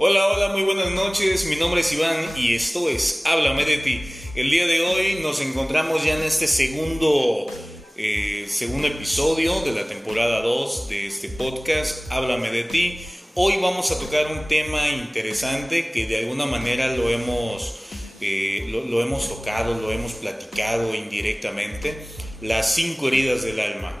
Hola, hola, muy buenas noches. Mi nombre es Iván y esto es Háblame de ti. El día de hoy nos encontramos ya en este segundo, eh, segundo episodio de la temporada 2 de este podcast Háblame de ti. Hoy vamos a tocar un tema interesante que de alguna manera lo hemos, eh, lo, lo hemos tocado, lo hemos platicado indirectamente. Las cinco heridas del alma.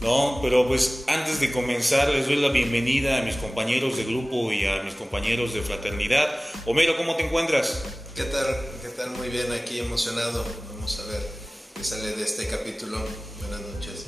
No, pero pues antes de comenzar les doy la bienvenida a mis compañeros de grupo y a mis compañeros de fraternidad. Homero, ¿cómo te encuentras? ¿Qué tal? ¿Qué tal? Muy bien, aquí emocionado. Vamos a ver qué sale de este capítulo. Buenas noches.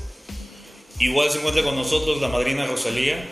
Igual se encuentra con nosotros la madrina Rosalía.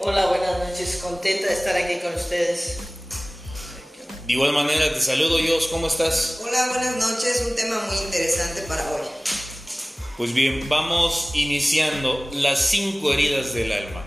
Hola, buenas noches. Contenta de estar aquí con ustedes. De igual manera te saludo, Dios, ¿cómo estás? Hola, buenas noches. Un tema muy interesante para hoy. Pues bien, vamos iniciando las cinco heridas del alma.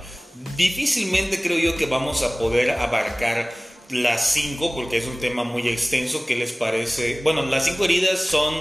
Difícilmente creo yo que vamos a poder abarcar las cinco porque es un tema muy extenso. ¿Qué les parece? Bueno, las cinco heridas son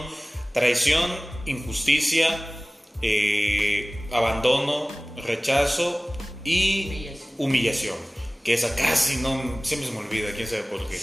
traición, injusticia, eh, abandono, rechazo y Humillación. humillación. Que esa casi no, siempre se me olvida, quién sabe por qué.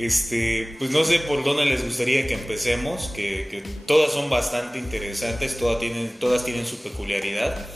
Este, pues no sé por dónde les gustaría que empecemos, que, todas son bastante interesantes, todas tienen, todas tienen su peculiaridad.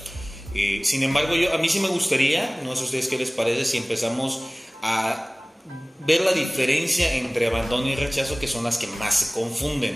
Eh, sin embargo, yo, a mí sí me gustaría, no sé a ustedes qué les parece, si empezamos a ver la diferencia entre abandono y rechazo, que son las que más se confunden.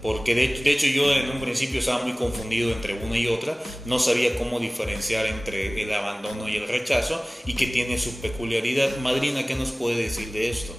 Porque de, de hecho yo en un principio estaba muy confundido entre una y otra, no sabía cómo diferenciar entre el abandono y el rechazo y que tiene su peculiaridad. Madrina, ¿qué nos puede decir de esto?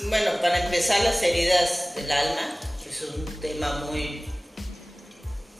Bueno, para empezar, las heridas del alma es un tema muy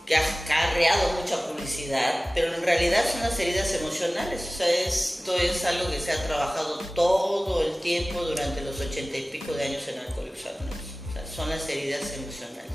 que ha acarreado mucha publicidad, pero en realidad son las heridas emocionales. O sea, esto es algo que se ha trabajado todo el tiempo durante los ochenta y pico de años en Alcohólicos Anónimos. O sea, son las heridas emocionales.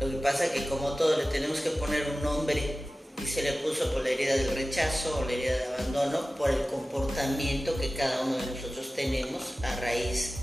Lo que pasa es que como todo le tenemos que poner un nombre y se le puso por la herida del rechazo o la herida de abandono por el comportamiento que cada uno de nosotros tenemos a raíz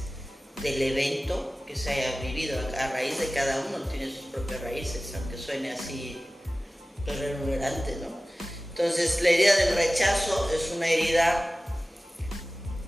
del evento que se haya vivido. A raíz de cada uno tiene sus propias raíces, aunque suene así pues, reverberante, ¿no? Entonces, la herida del rechazo es una herida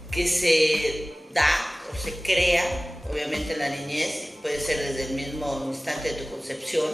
que se da o se crea, obviamente en la niñez, puede ser desde el mismo instante de tu concepción,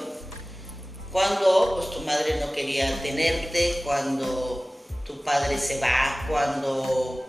cuando pues, tu madre no quería tenerte, cuando tu padre se va, cuando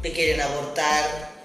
te quieren abortar,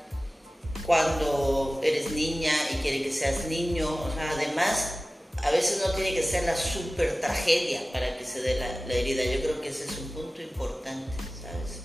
cuando eres niña y quieren que seas niño, además a veces no tiene que ser la super tragedia para que se dé la, la herida, yo creo que ese es un punto importante, ¿sabes?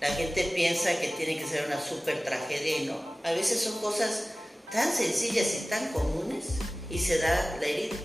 La gente piensa que tiene que ser una super tragedia y no, a veces son cosas tan sencillas y tan comunes y se da la herida.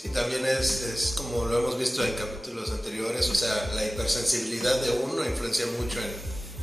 Sí, también es, es como lo hemos visto en capítulos anteriores, o sea, la hipersensibilidad de uno influencia mucho en,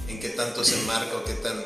en qué tanto se marca o qué tan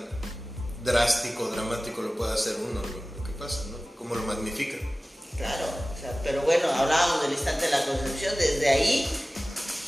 drástico, dramático lo puede hacer uno, lo, que pasa, ¿no? Cómo lo magnifica. Claro, o sea, pero bueno, hablábamos del instante de la concepción, desde ahí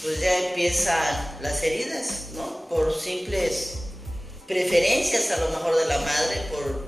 pues ya empiezan las heridas, ¿no? Por simples preferencias a lo mejor de la madre, por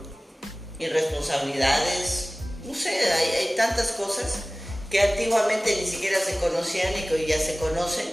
irresponsabilidades, no sé, hay tantas cosas que antiguamente ni siquiera se conocían y que hoy ya se conocen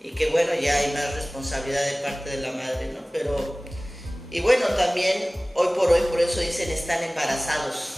y que bueno, ya hay más responsabilidad de parte de la madre, ¿no? Pero, y bueno, también hoy por hoy, por eso dicen están embarazados,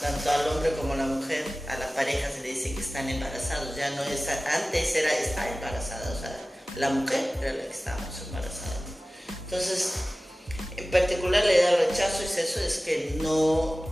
tanto al hombre como a la mujer, a la pareja se le dice que están embarazados, ya no es, antes era estar embarazada, o sea, la mujer era la que estábamos embarazada. Entonces, en particular la idea del rechazo es eso, es que no,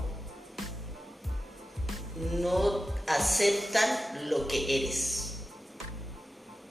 no aceptan lo que eres,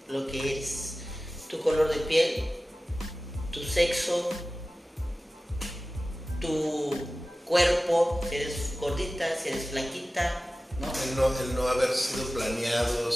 lo que eres, tu color de piel, tu sexo, tu cuerpo, si eres gordita, si eres flaquita, ¿no? El no, haber sido planeado, o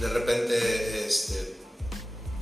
de, repente, este,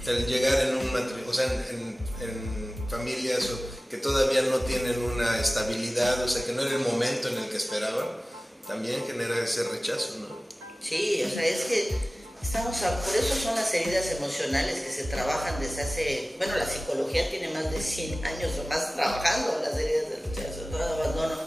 el llegar en un matrimonio, o sea, en, familias que todavía no tienen una estabilidad, o sea, que no era el momento en el que esperaban, también genera ese rechazo, ¿no? Sí, o sea, es que estamos, a- por eso son las heridas emocionales que se trabajan desde hace, bueno, la psicología tiene más de 100 años o más trabajando las heridas del rechazo, todo el abandono,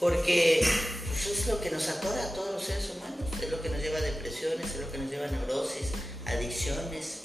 porque pues, es lo que nos atora a todos los seres humanos, es lo que nos lleva a depresiones, es lo que nos lleva a neurosis, adicciones,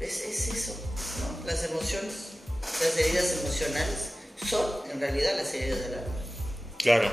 Es, es eso, ¿no? Las emociones, las heridas emocionales son en realidad las heridas del alma. Claro,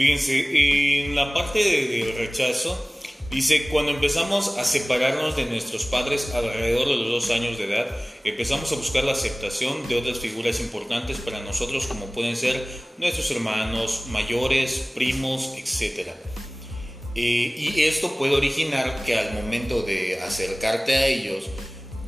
fíjense, en la parte de- del rechazo, dice, cuando empezamos a separarnos de nuestros padres alrededor de los dos años de edad, empezamos a buscar la aceptación de otras figuras importantes para nosotros, como pueden ser nuestros hermanos mayores, primos, etc. Eh, y esto puede originar que al momento de acercarte a ellos,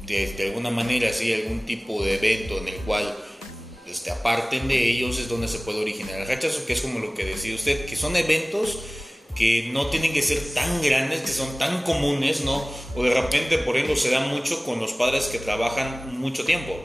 de, alguna manera, si hay algún tipo de evento en el cual este, aparten de ellos, es donde se puede originar el rechazo, que es como lo que decía usted, que son eventos que no tienen que ser tan grandes, que son tan comunes, ¿no? O de repente, por ejemplo, se da mucho con los padres que trabajan mucho tiempo.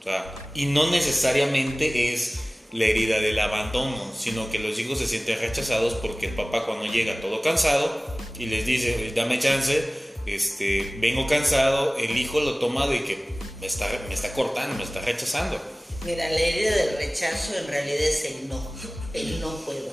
O sea, y no necesariamente es la herida del abandono, sino que los hijos se sienten rechazados porque el papá cuando llega todo cansado y les dice, "Oye, dame chance, este, vengo cansado, el hijo lo toma de que me está, me está cortando, me está rechazando. Mira, la herida del rechazo en realidad es el no, el no puedo,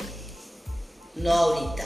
no ahorita,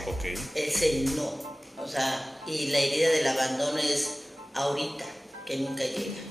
es el no, o sea, y la herida del abandono es ahorita, que nunca llega.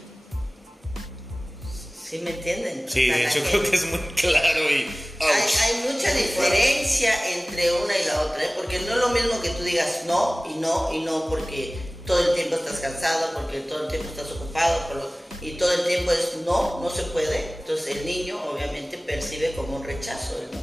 ¿Sí me entienden? Sí, O sea, de la hecho gente- creo que es muy claro y... Hay, hay mucha diferencia entre una y la otra, ¿eh? porque no es lo mismo que tú digas no y no y no porque todo el tiempo estás cansado, porque todo el tiempo estás ocupado por lo- y todo el tiempo es no, no se puede. Entonces el niño obviamente percibe como un rechazo el no.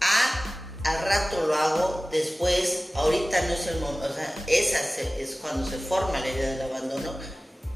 A, al rato lo hago, después, ahorita no es el momento, o sea, esa se- es cuando se forma la idea del abandono,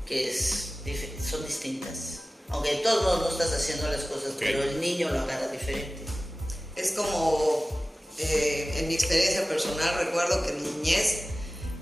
que es, son distintas. Aunque de todos modos no estás haciendo las cosas, pero el niño lo agarra diferente. Es como, eh, en mi experiencia personal, recuerdo que en mi niñez,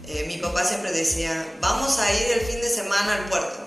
eh, mi papá siempre decía, vamos a ir el fin de semana al puerto.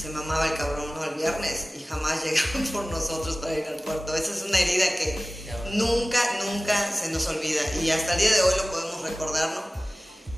Se mamaba el cabrón ¿no? el viernes y jamás llegaban por nosotros para ir al puerto. Esa es una herida que nunca, nunca se nos olvida. Y hasta el día de hoy lo podemos recordar, ¿no?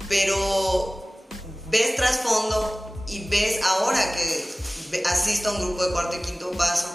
Pero ves trasfondo y ves ahora que asisto a un grupo de cuarto y quinto paso,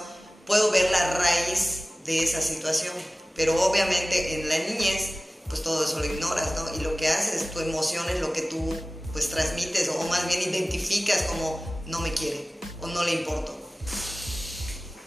puedo ver la raíz de esa situación. Pero obviamente en la niñez, pues todo eso lo ignoras, ¿no? Y lo que haces, tu emoción es lo que tú pues transmites o más bien identificas como no me quiere o no le importo.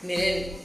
Miren,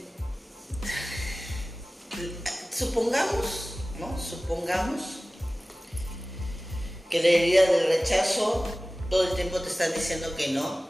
supongamos, ¿no? Supongamos que la herida del rechazo todo el tiempo te están diciendo que no.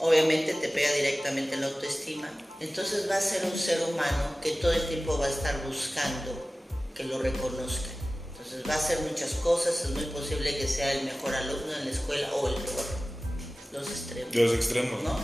Obviamente te pega directamente en la autoestima. Entonces va a ser un ser humano que todo el tiempo va a estar buscando que lo reconozcan. Entonces va a hacer muchas cosas, es muy posible que sea el mejor alumno en la escuela o el peor. Los extremos. De los extremos. ¿no?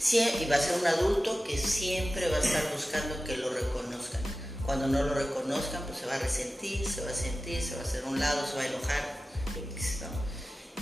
Sie- y va a ser un adulto que siempre va a estar buscando que lo reconozcan. Cuando no lo reconozcan, pues se va a resentir, se va a sentir, se va a hacer a un lado, se va a enojar.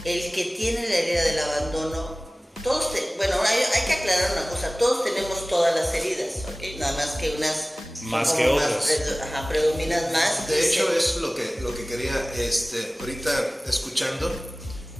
El que tiene la herida del abandono, todos, te- bueno, hay, hay que aclarar una cosa, todos tenemos todas las heridas, ¿ok? Nada más que unas Más que otras. predo- ajá, predominan más. De hecho, se- es lo que, lo que quería este, ahorita escuchando.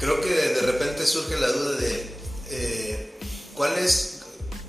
Creo que de repente surge la duda de eh, cuál es,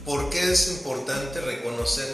por qué es importante reconocer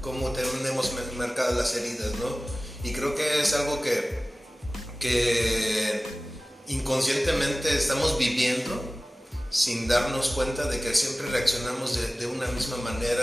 cómo tenemos marcadas las heridas, ¿no? Y creo que es algo que, que inconscientemente estamos viviendo sin darnos cuenta de que siempre reaccionamos de, una misma manera,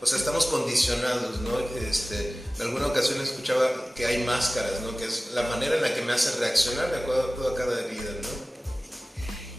o sea, estamos condicionados, ¿no? Este, en alguna ocasión escuchaba que hay máscaras, ¿no? Que es la manera en la que me hace reaccionar de acuerdo a cada herida, ¿no?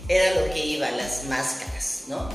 Era lo que iba, las máscaras, ¿no?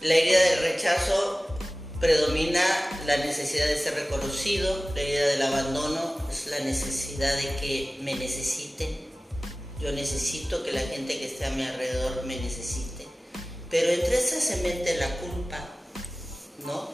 La herida del rechazo predomina la necesidad de ser reconocido, la herida del abandono es la necesidad de que me necesiten. Yo necesito que la gente que esté a mi alrededor me necesite. Pero entre esas se mete la culpa, ¿no?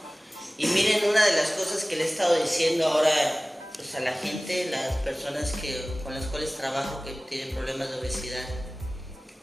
Y miren una de las cosas que le he estado diciendo ahora pues, a la gente, las personas que, con las cuales trabajo que tienen problemas de obesidad,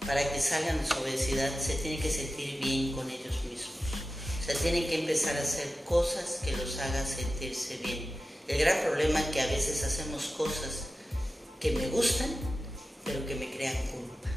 para que salgan de su obesidad se tienen que sentir bien con ellos mismos. O sea, tienen que empezar a hacer cosas que los hagan sentirse bien. El gran problema es que a veces hacemos cosas que me gustan, pero que me crean culpa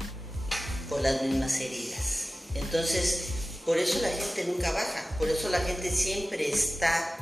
por las mismas heridas. Entonces, por eso la gente nunca baja, por eso la gente siempre está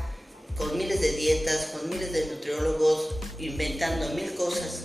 con miles de dietas, con miles de nutriólogos, inventando mil cosas,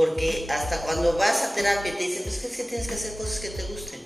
porque hasta cuando vas a terapia te dicen, pues es que tienes que hacer cosas que te gusten.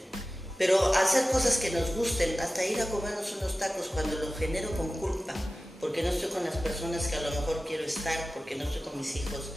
Pero hacer cosas que nos gusten, hasta ir a comernos unos tacos cuando lo genero con culpa, porque no estoy con las personas que a lo mejor quiero estar, porque no estoy con mis hijos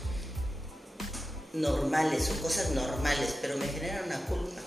normales o cosas normales, pero me generan una culpa.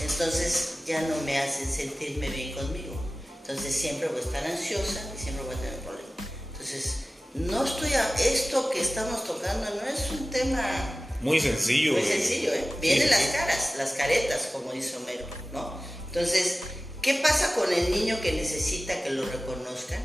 Entonces ya no me hacen sentirme bien conmigo. Entonces siempre voy a estar ansiosa y siempre voy a tener problemas. Entonces, no estoy a, esto que estamos tocando no es un tema muy sencillo. Muy sencillo, ¿eh? Vienen las caras, las caretas, como dice Homero, ¿no? Entonces, ¿qué pasa con el niño que necesita que lo reconozcan?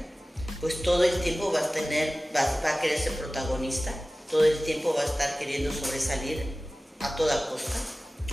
Pues todo el tiempo va a tener, va, va a querer ser protagonista, todo el tiempo va a estar queriendo sobresalir a toda costa.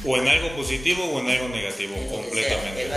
O en algo positivo o en algo negativo, completamente.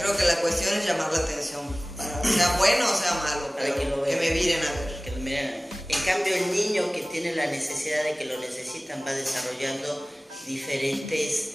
Creo que la cuestión es llamar la atención, para, sea bueno o sea malo, para que, lo que me miren a ver. Que lo miren a ver. En cambio, el niño que tiene la necesidad de que lo necesitan va desarrollando diferentes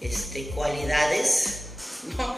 este, cualidades, ¿no?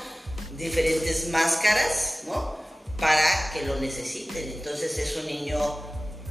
diferentes máscaras, ¿no? Para que lo necesiten. Entonces es un niño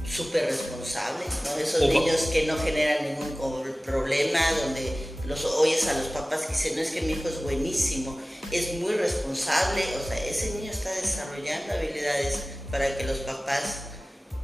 súper responsable, ¿no? Esos niños que no generan ningún problema, donde los oyes a los papás que dicen, no es que mi hijo es buenísimo, es muy responsable, o sea, ese niño está desarrollando habilidades para que los papás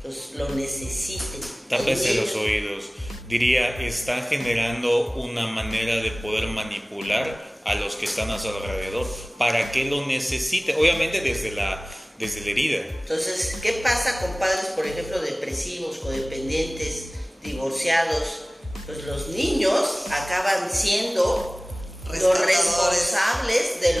pues, lo necesiten. Tápese los oídos. Diría, están generando una manera de poder manipular a los que están a su alrededor para que lo necesite, obviamente desde la, desde la herida. Entonces, ¿qué pasa con padres, por ejemplo, depresivos, codependientes, divorciados? Pues los niños acaban siendo los responsables de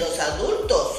los adultos.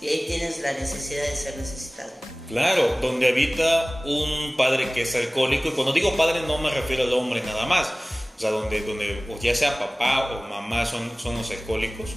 Y ahí tienes la necesidad de ser necesitado. Claro, donde habita un padre que es alcohólico, y cuando digo padre no me refiero al hombre nada más, o sea, donde, donde ya sea papá o mamá son, son los alcohólicos,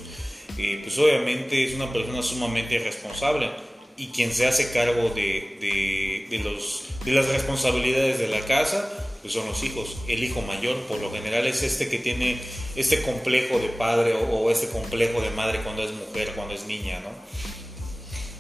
eh, pues obviamente es una persona sumamente irresponsable y quien se hace cargo de, de, de, los, de las responsabilidades de la casa, pues son los hijos. El hijo mayor, por lo general, es este que tiene este complejo de padre o, o este complejo de madre cuando es mujer, cuando es niña, ¿no?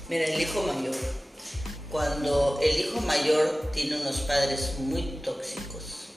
Mira, el hijo mayor cuando el hijo mayor tiene unos padres muy tóxicos,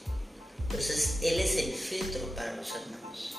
entonces él es el filtro para los hermanos.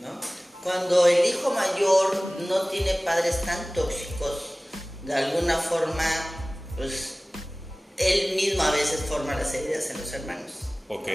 ¿no? Cuando el hijo mayor no tiene padres tan tóxicos, de alguna forma, pues él mismo a veces forma las heridas en los hermanos. Ok.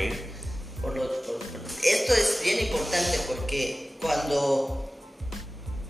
esto es bien importante porque cuando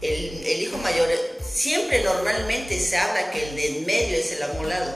el, el hijo mayor siempre normalmente se habla que el de en medio es el amolado,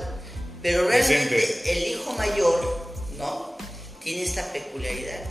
pero realmente el hijo mayor, ¿no? Tiene esta peculiaridad.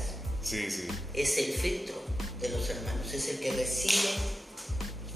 Sí, sí. Es el filtro de los hermanos, es el que recibe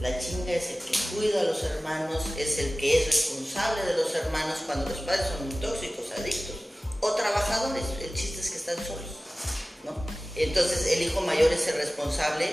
la chinga, es el que cuida a los hermanos, es el que es responsable de los hermanos cuando los padres son tóxicos, adictos o trabajadores. El chiste es que están solos, ¿no? Entonces el hijo mayor es el responsable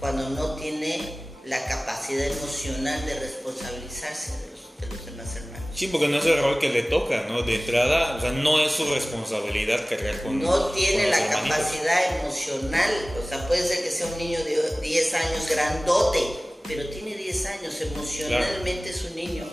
cuando no tiene la capacidad emocional de responsabilizarse de los, de los, demás hermanos. Sí, porque no es el rol que le toca, ¿no? De entrada, o sea, no es su responsabilidad cargar con No tiene la capacidad emocional, o sea, puede ser que sea un niño de 10 años grandote, pero tiene 10 años, emocionalmente es un niño.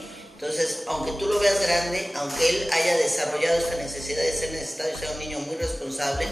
Entonces, aunque tú lo veas grande, aunque él haya desarrollado esta necesidad de ser necesitado y sea un niño muy responsable,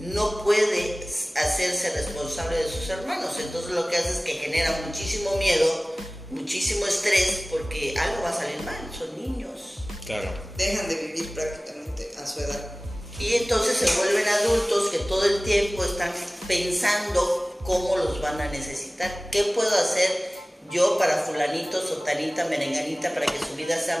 no puede hacerse responsable de sus hermanos. Entonces lo que hace es que genera muchísimo miedo, muchísimo estrés, porque algo va a salir mal, son niños. Claro. Dejan de vivir prácticamente a su edad. Y entonces se vuelven adultos que todo el tiempo están pensando cómo los van a necesitar. ¿Qué puedo hacer yo para fulanito, sotanita, merenganita, para que su vida sea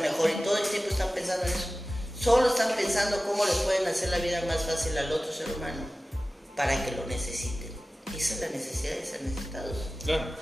mejor? Y todo el tiempo están pensando en eso. Solo están pensando cómo les pueden hacer la vida más fácil al otro ser humano para que lo necesiten. Esa es la necesidad de ser necesitados. Claro.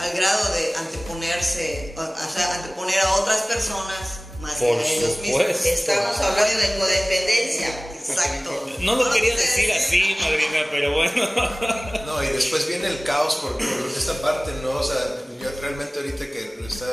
Al grado de anteponerse, o sea, anteponer a otras personas más que a ellos mismos. Estamos hablando de codependencia. Exacto. No lo quería decir así, madrina, pero bueno. No, y después viene el caos por, por esta parte, ¿no? O sea, yo realmente ahorita que lo está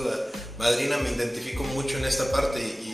la madrina me identifico mucho en esta parte y,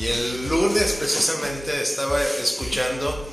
el, lunes precisamente estaba escuchando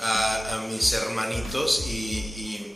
a, mis hermanitos y,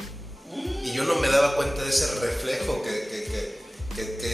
yo no me daba cuenta de ese reflejo que,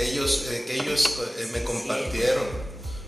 ellos, eh, eh, me compartieron.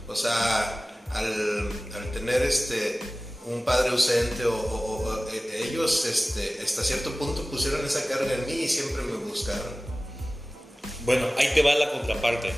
O sea, al, tener este un padre ausente o- eh, ellos este, hasta cierto punto pusieron esa carga en mí y siempre me buscaron. Bueno, ahí te va la contraparte.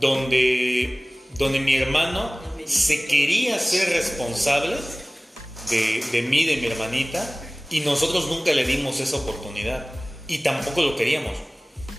Donde, donde mi hermano se quería ser responsable de, de mí, de mi hermanita, y nosotros nunca le dimos esa oportunidad. Y tampoco lo queríamos.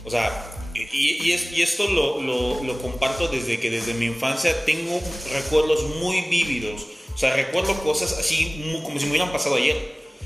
O sea, y, y es- y esto lo, lo- comparto desde que desde mi infancia tengo recuerdos muy vívidos. O sea, recuerdo cosas así como si me hubieran pasado ayer.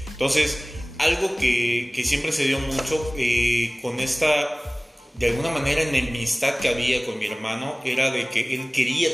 Entonces, algo que, que siempre se dio mucho eh, con esta, de alguna manera, enemistad que había con mi hermano, era de que él quería,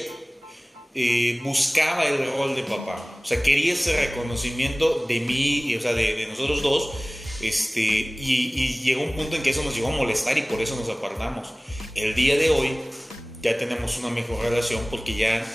eh, buscaba el rol de papá. O sea, quería ese reconocimiento de mí, y, o sea, de, de nosotros dos. Este, y, y llegó un punto en que eso nos llegó a molestar y por eso nos apartamos. El día de hoy ya tenemos una mejor relación porque ya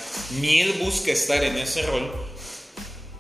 ni él busca estar en ese rol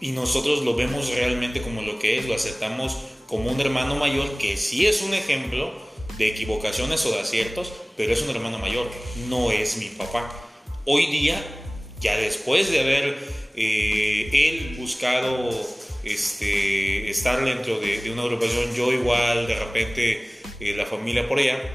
y nosotros lo vemos realmente como lo que es, lo aceptamos como un hermano mayor que sí es un ejemplo de equivocaciones o de aciertos, pero es un hermano mayor, no es mi papá. Hoy día, ya después de haber eh, él buscado este, estar dentro de, una agrupación, yo igual, de repente eh, la familia por allá,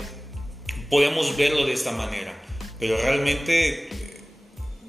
podemos verlo de esta manera, pero realmente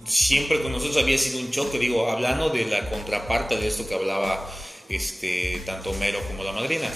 siempre con nosotros había sido un choque, digo, hablando de la contraparte de esto que hablaba este, tanto Homero como la madrina.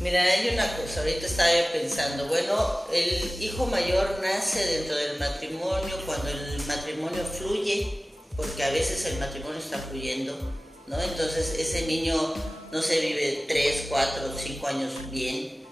Mira, hay una cosa, ahorita estaba yo pensando, bueno, el hijo mayor nace dentro del matrimonio cuando el matrimonio fluye, porque a veces el matrimonio está fluyendo, ¿no? Entonces ese niño no se vive 3, 4, 5 años bien.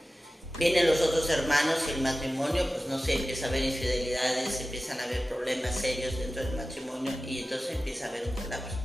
Vienen los otros hermanos y el matrimonio, pues no sé, empieza a haber infidelidades, empiezan a haber problemas serios dentro del matrimonio y entonces empieza a haber un colapso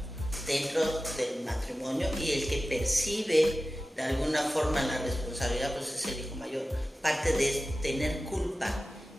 dentro del matrimonio y el que percibe de alguna forma la responsabilidad pues es el hijo mayor. Parte de tener culpa,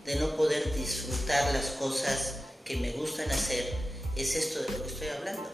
de no poder disfrutar las cosas que me gustan hacer, es esto de lo que estoy hablando.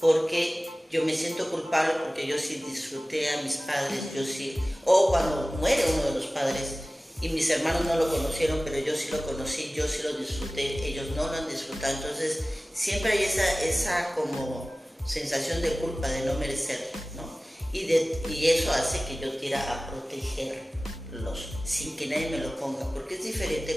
Porque yo me siento culpable porque yo sí disfruté a mis padres, yo sí, o cuando muere uno de los padres y mis hermanos no lo conocieron, pero yo sí lo conocí, yo sí lo disfruté, ellos no lo han disfrutado. Entonces siempre hay esa, esa como sensación de culpa, de no merecer, ¿no? Y, de, y eso hace que yo quiera a protegerlos sin que nadie me lo ponga, porque es diferente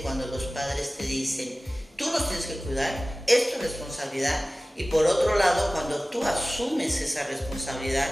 cuando los padres te dicen, tú los tienes que cuidar, es tu responsabilidad, y por otro lado, cuando tú asumes esa responsabilidad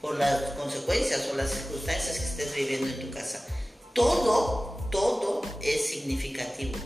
por las consecuencias o las circunstancias que estés viviendo en tu casa, todo, todo es significativo.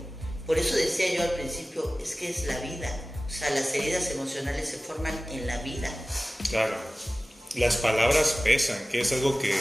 Por eso decía yo al principio, es que es la vida. O sea, las heridas emocionales se forman en la vida. Claro, las palabras pesan, que es algo que,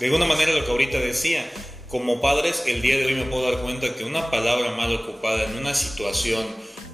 de alguna manera lo que ahorita decía, como padres, el día de hoy me puedo dar cuenta que una palabra mal ocupada en una situación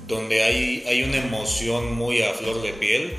donde hay, hay una emoción muy a flor de piel,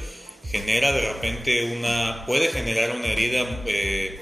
genera de repente una, puede generar una herida eh,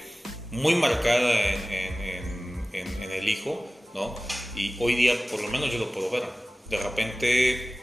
muy marcada en, en- el hijo, ¿no? Y hoy día, por lo menos yo lo puedo ver. De repente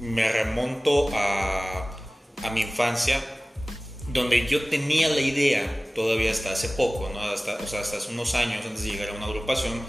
me remonto a, a mi infancia, donde yo tenía la idea, todavía hasta hace poco, ¿no? hasta, o sea, hasta hace unos años antes de llegar a una agrupación,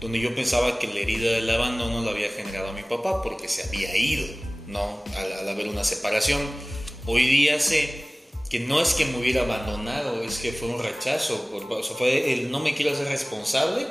donde yo pensaba que la herida del abandono la había generado mi papá porque se había ido, ¿no? Al, haber una separación. Hoy día sé que no es que me hubiera abandonado, es que fue un rechazo, o fue el no me quiero hacer responsable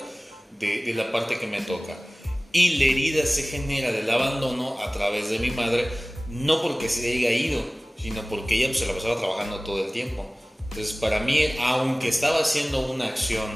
de la parte que me toca. Y la herida se genera del abandono a través de mi madre, no porque se haya ido, sino porque ella pues, se la pasaba trabajando todo el tiempo. Entonces, para mí, aunque estaba haciendo una acción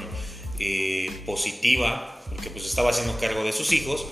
eh, positiva, porque pues estaba haciendo cargo de sus hijos,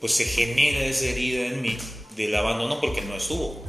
pues se genera esa herida en mí del abandono porque no estuvo.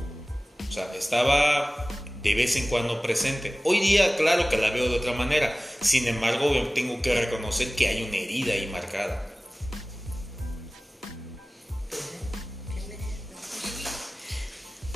O sea, estaba de vez en cuando presente. Hoy día, claro que la veo de otra manera. Sin embargo, tengo que reconocer que hay una herida ahí marcada.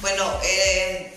Bueno, eh,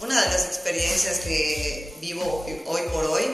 una de las experiencias que vivo hoy por hoy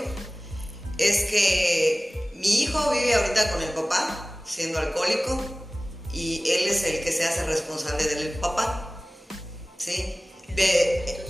es que mi hijo vive ahorita con el papá, siendo alcohólico, y él es el que se hace responsable del papá. ¿Sí? Ve-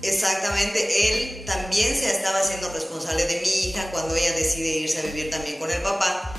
exactamente, él también se estaba haciendo responsable de mi hija cuando ella decide irse a vivir también con el papá.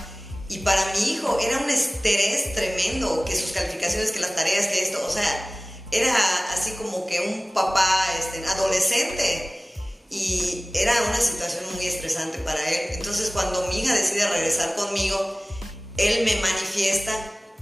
Y para mi hijo era un estrés tremendo, que sus calificaciones, que las tareas, que esto, o sea, era así como que un papá este, adolescente y era una situación muy estresante para él. Entonces cuando mi hija decide regresar conmigo, él me manifiesta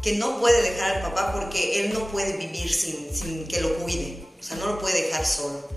que no puede dejar al papá porque él no puede vivir sin, sin que lo cuide, o sea, no lo puede dejar solo.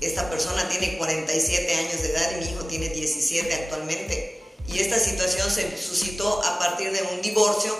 Esta persona tiene 47 años de edad y mi hijo tiene 17 actualmente. Y esta situación se suscitó a partir de un divorcio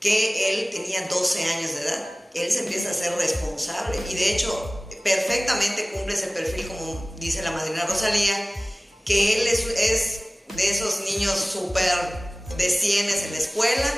que él tenía 12 años de edad. Él se empieza a ser responsable y de hecho perfectamente cumple ese perfil como dice la madrina Rosalía, que él es, es de esos niños súper de cienes en la escuela,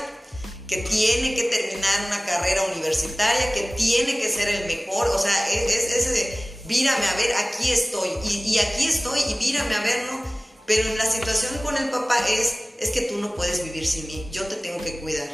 que tiene que terminar una carrera universitaria, que tiene que ser el mejor, o sea, es, ese de, vírame a ver, aquí estoy, y, y, aquí estoy, y vírame a ver, ¿no? Pero en la situación con el papá es, es que tú no puedes vivir sin mí, yo te tengo que cuidar.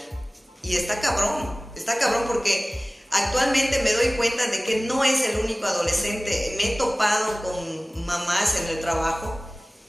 Y está cabrón, está cabrón porque actualmente me doy cuenta de que no es el único adolescente, me he topado con mamás en el trajo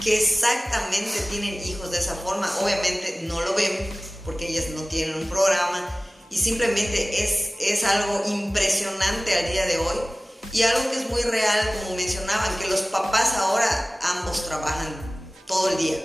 que exactamente tienen hijos de esa forma, obviamente no lo ven porque ellas no tienen un programa y simplemente es, es algo impresionante al día de hoy. Y algo que es muy real, como mencionaban, que los papás ahora ambos trabajan todo el día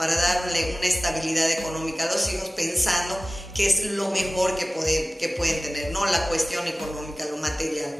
para darle una estabilidad económica a los hijos pensando que es lo mejor que, pueden, que pueden tener, no la cuestión económica, lo material,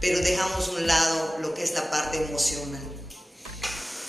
pero dejamos un lado lo que es la parte emocional.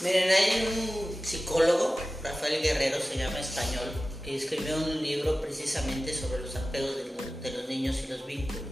Miren, hay un psicólogo, Rafael Guerrero se llama español, que escribió un libro precisamente sobre los apegos de, los niños y los vínculos.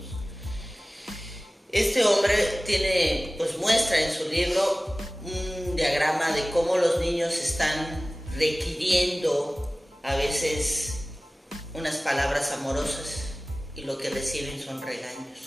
Este hombre tiene, pues muestra en su libro un diagrama de cómo los niños están requiriendo a veces unas palabras amorosas y lo que reciben son regaños,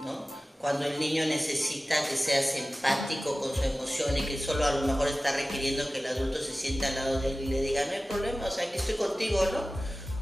¿no? cuando el niño necesita que seas empático con su emoción y que solo a lo mejor está requiriendo que el adulto se sienta al lado de él y le diga, no hay problema, o sea, aquí estoy contigo, ¿no?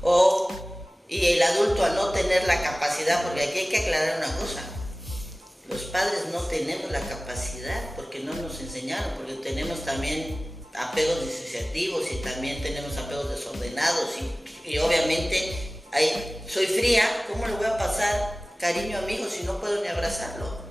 O, y el adulto al no tener la capacidad, porque aquí hay que aclarar una cosa, los padres no tenemos la capacidad porque no nos enseñaron, porque tenemos también apegos disociativos y también tenemos apegos desordenados y, obviamente hay, soy fría, ¿cómo le voy a pasar cariño a mi hijo si no puedo ni abrazarlo?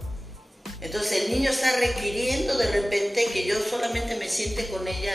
Entonces el niño está requiriendo de repente que yo solamente me siente con ella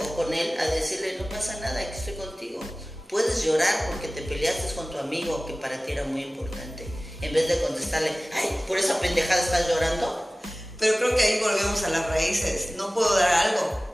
o con él a decirle no pasa nada, que estoy contigo. Puedes llorar porque te peleaste con tu amigo que para ti era muy importante. En vez de contestarle, ay, por esa pendejada estás llorando. Pero creo que ahí volvemos a las raíces. No puedo dar algo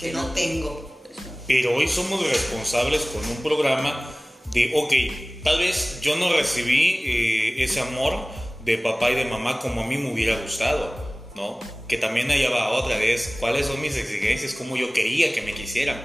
que no tengo. Pero hoy somos responsables con un programa de, ok, tal vez yo no recibí eh, ese amor de papá y de mamá como a mí me hubiera gustado, ¿no? Que también allá va otra vez, cuáles son mis exigencias, cómo yo quería que me quisieran.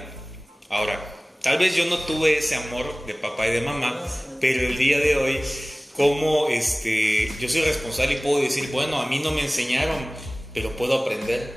Ahora, tal vez yo no tuve ese amor de papá y de mamá, pero el día de hoy, como este, yo soy responsable y puedo decir, bueno, a mí no me enseñaron, pero puedo aprender,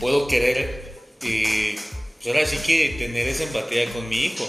puedo querer, eh, pues ahora sí que tener esa empatía con mi hijo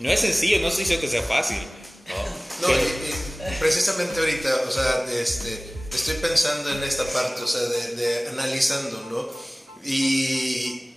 no es sencillo, no se dice que sea fácil. No, y, precisamente ahorita, o sea, este, estoy pensando en esta parte, o sea, de, analizando, ¿no? Y,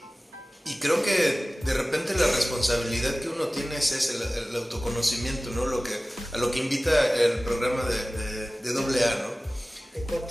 y, creo que de repente la responsabilidad que uno tiene es ese, el, autoconocimiento, ¿no? Lo que, a lo que invita el programa de, de, AA, ¿no?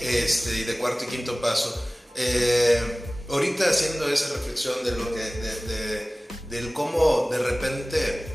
este, y de cuarto y quinto paso. Eh, ahorita haciendo esa reflexión de lo que, de, del cómo de repente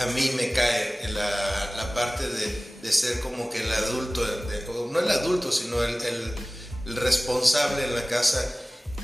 a mí me cae la, parte de, ser como que el adulto, no el adulto, sino el, responsable en la casa.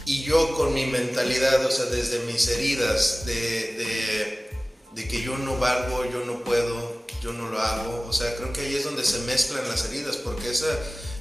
Y yo con mi mentalidad, o sea, desde mis heridas, de, de, que yo no valgo, yo no puedo, yo no lo hago. O sea, creo que ahí es donde se mezclan las heridas, porque esa,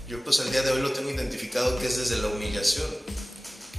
yo pues al día de hoy lo tengo identificado que es desde la humillación.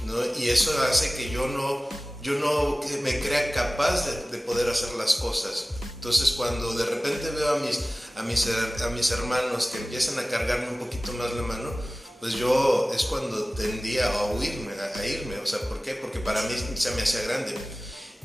¿No? Y eso hace que yo no, yo no me crea capaz de, de poder hacer las cosas. Entonces cuando de repente veo a mis, a mis, a mis hermanos que empiezan a cargarme un poquito más la mano, pues yo es cuando tendía a huirme, a, irme. O sea, ¿por qué? Porque para mí se me hacía grande.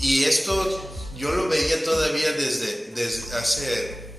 Y esto yo lo veía todavía desde, desde hace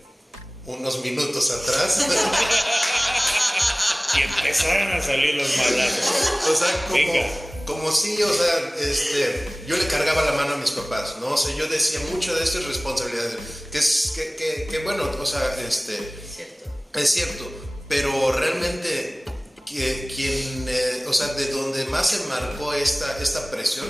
unos minutos atrás. y empezaron a salir los malazos. O sea, como, como si, o sea, este, yo le cargaba la mano a mis papás, ¿no? O sea, yo decía mucho de estas responsabilidades, que es, que, que, bueno, o sea, este, es cierto. es cierto, pero realmente que, quien, eh, o sea, de donde más se marcó esta, esta presión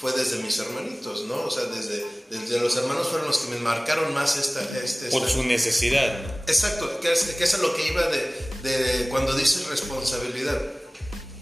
fue desde mis hermanitos, ¿no? O sea, desde, desde los hermanos fueron los que me marcaron más esta... Este, Por esta- su necesidad, ¿no? Exacto, que es, que es a lo que iba de, de cuando dices responsabilidad.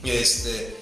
Este,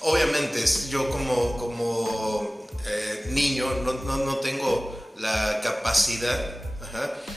obviamente, yo como, como eh, niño no, no, no tengo la capacidad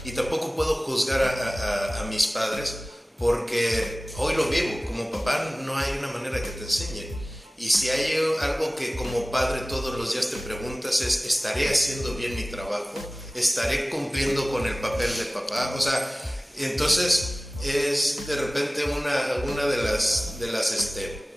y tampoco puedo juzgar a mis padres porque hoy lo vivo. Como papá no hay una manera que te enseñe. Y si hay algo que como padre todos los días te preguntas es, ¿estaré haciendo bien mi trabajo? ¿Estaré cumpliendo con el papel de papá? O sea, entonces es de repente una, una de las, de las, este,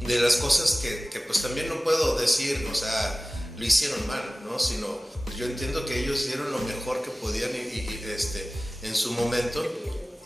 de las cosas que, que, pues también no puedo decir, o sea, lo hicieron mal, ¿no? Sino, pues yo entiendo que ellos dieron lo mejor que podían y, y, este, en su momento.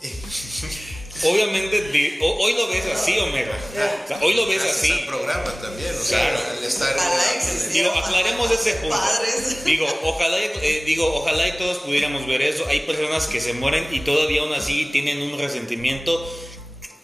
Obviamente, hoy lo ves así, Homero. O sea, hoy lo ves Gracias así. al programa también, o sea, Claro. al estar... Ojalá en-. Digo, aclaremos ese punto. Padres. Digo, ojalá, eh, digo, ojalá y todos pudiéramos ver eso. Hay personas que se mueren y todavía aún así tienen un resentimiento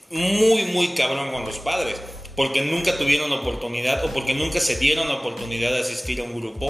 muy, muy cabrón con los padres. Porque nunca tuvieron oportunidad o porque nunca se dieron la oportunidad de asistir a un grupo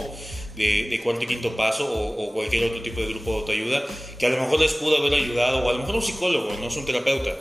de, de cuarto y quinto paso o, o cualquier otro tipo de grupo de autoayuda que a lo mejor les pudo haber ayudado o a lo mejor un psicólogo, no es un terapeuta.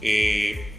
eh,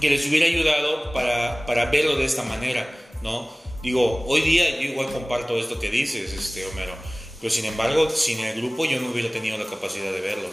que les hubiera ayudado para, para verlo de esta manera, ¿no? Digo, hoy día yo igual comparto esto que dices, este Homero, pero sin embargo, sin el grupo yo no hubiera tenido la capacidad de verlo.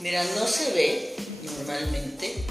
Mira, no se ve normalmente.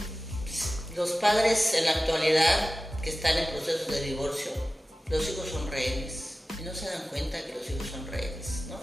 Los padres en la actualidad que están en proceso de divorcio, los hijos son rehenes y no se dan cuenta que los hijos son rehenes, ¿no?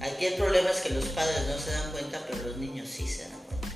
Aquí el problema es que los padres no se dan cuenta, pero los niños sí se dan cuenta.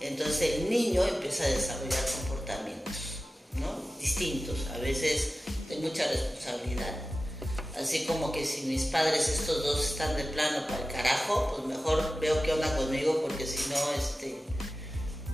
Entonces el niño empieza a desarrollar comportamientos, ¿no? Distintos, a veces de mucha responsabilidad. Así como que si mis padres estos dos están de plano para el carajo, pues mejor veo qué onda conmigo porque si no, este,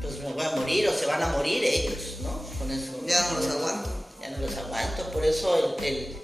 pues me voy a morir o se van a morir ellos, ¿no? Con eso. Ya no los aguanto. Ya no los aguanto, por eso el, el-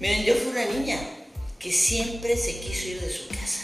Miren, yo fui una niña que siempre se quiso ir de su casa.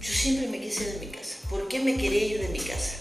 Yo siempre me quise ir de mi casa. ¿Por qué me quería ir de mi casa?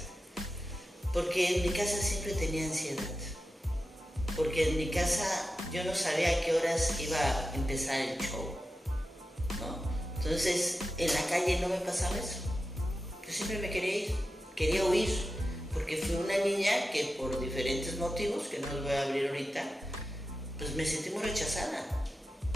Porque en mi casa siempre tenía ansiedad. Porque en mi casa yo no sabía a qué horas iba a empezar el show. ¿no? Entonces, en la calle no me pasaba eso. Yo siempre me quería ir, quería huir, porque fui una niña que por diferentes motivos, que no los voy a abrir ahorita, pues me sentí muy rechazada,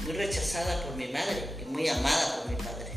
muy rechazada por mi madre y muy amada por mi padre.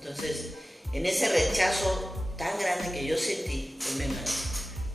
Entonces, en ese rechazo tan grande que yo sentí por mi madre,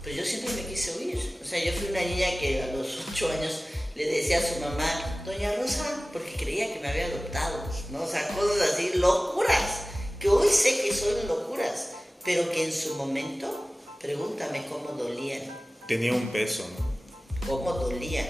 pues yo siempre me quise huir. O sea, yo fui una niña que a los ocho años le decía a su mamá, Doña Rosa, porque creía que me había adoptado, ¿no? O sea, cosas así, locuras, que hoy sé que son locuras, pero que en su momento, pregúntame cómo dolían, Tenía un peso, ¿no? cómo dolían,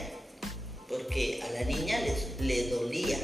porque a la niña le, le dolía,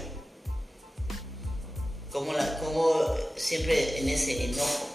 como, la, como siempre en ese enojo,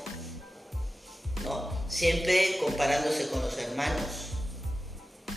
¿no? Siempre comparándose con los hermanos,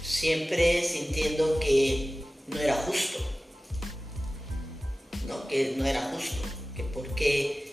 siempre sintiendo que no era justo, ¿no? Que no era justo, que porque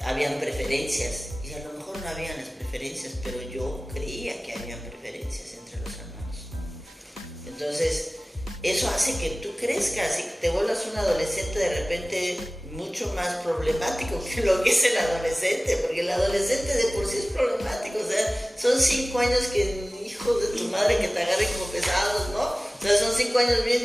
habían preferencias, y a lo no habían las preferencias, pero yo creía que habían preferencias entre los hermanos, ¿no? Entonces, eso hace que tú crezcas y te vuelvas un adolescente de repente mucho más problemático que lo que es el adolescente, porque el adolescente de por sí es problemático, o sea, son cinco años que hijos de tu madre que te agarren como pesados, ¿no? O sea, son cinco años bien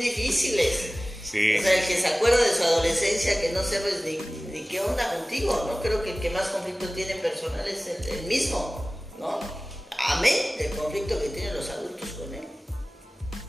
difíciles. Sí. O sea, el que se acuerda de su adolescencia, que no sabes ni, ni qué onda contigo, ¿no? Creo que el que más conflicto tiene personal es el, el mismo, ¿no? Amén del conflicto que tienen los adultos con él.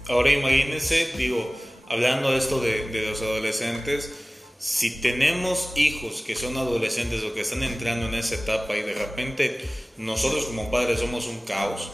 Ahora imagínense, digo, hablando de esto de, de los adolescentes, si tenemos hijos que son adolescentes o que están entrando en esa etapa y de repente nosotros como padres somos un caos,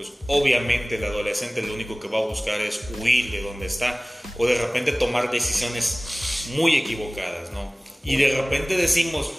pues obviamente el adolescente lo único que va a buscar es huir de donde está o de repente tomar decisiones muy equivocadas, ¿no? Y de repente decimos,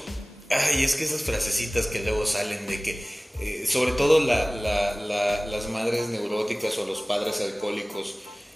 ay, es que esas frasecitas que luego salen de que, eh, sobre todo la- la- la- las madres neuróticas o los padres alcohólicos,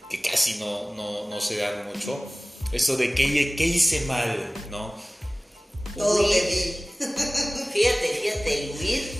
que casi no, no, no se dan mucho, eso de que, ¿qué hice mal, ¿no? Todo le di. Fíjate, fíjate, el huir,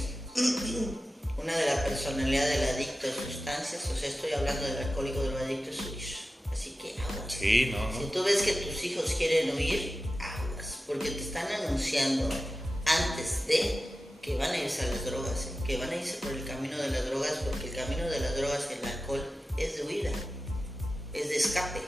una de las personalidades del adicto a sustancias, o sea, estoy hablando del alcohólico drogadicto, es huir. Así que aguas. Sí, no, Si tú ves que tus hijos quieren huir, aguas, porque te están anunciando antes de que van a irse a las drogas, ¿eh? que van a irse por el camino de las drogas, porque el camino de las drogas, el alcohol, es de huida, es de escape,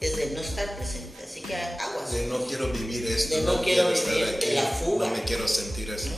es de no estar presente. Así que aguas. De no quiero vivir esto, De no quiero vivir, estar aquí, de la fuga. no me quiero sentir eso.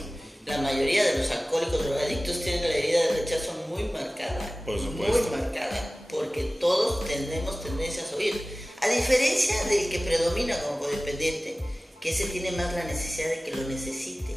La mayoría de los alcohólicos drogadictos tienen la herida de rechazo muy marcada. Por supuesto. Muy marcada. Porque todos tenemos tendencias a huir. A diferencia del que predomina como codependiente, que ese tiene más la necesidad de que lo necesite.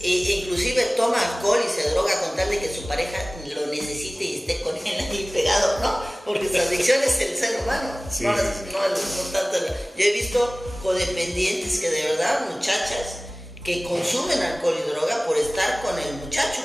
E, inclusive toma alcohol y se droga con tal de que su pareja lo necesite y esté con él ahí pegado, ¿no? Porque su adicción es el ser humano, Sí. no, no, no tanto Yo he visto codependientes que de verdad, muchachas, que consumen alcohol y droga por estar con el muchacho.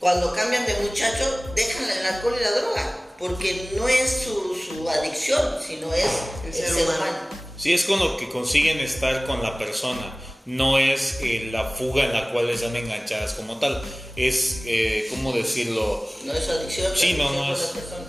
Cuando cambian de muchacho, dejan el alcohol y la droga, porque no es su, su adicción, sino es el, ser, humano. Sí, es con lo que consiguen estar con la persona. No es eh, la fuga en la cual están enganchadas como tal. Es, eh, ¿cómo decirlo? No es su adicción, Sí, no, no con es- la persona.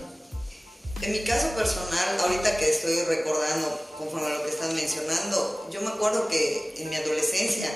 En mi caso personal, ahorita que estoy recordando conforme a lo que están mencionando, yo me acuerdo que en mi adolescencia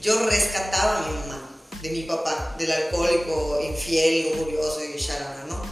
yo rescataba a mi mamá de mi papá, del alcohólico infiel, lujurioso y charana, ¿no?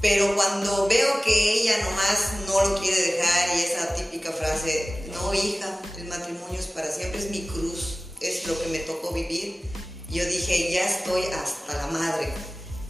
Pero cuando veo que ella nomás no lo quiere dejar y esa típica frase, no hija, el matrimonio es para siempre, es mi cruz, es lo que me tocó vivir, yo dije, ya estoy hasta la madre.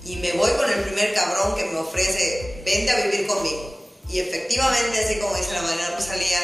Y me voy con el primer cabrón que me ofrece, vente a vivir conmigo. Y efectivamente, así como dice la Marina Rosalía,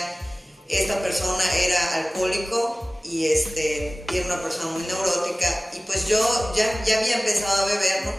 esta persona era alcohólico y, este, era una persona muy neurótica. Y pues yo ya, ya había empezado a beber, ¿no?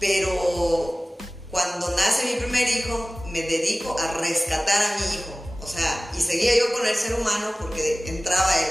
Pero cuando nace mi primer hijo, me dedico a rescatar a mi hijo. O sea, y seguía yo con el ser humano porque entraba él.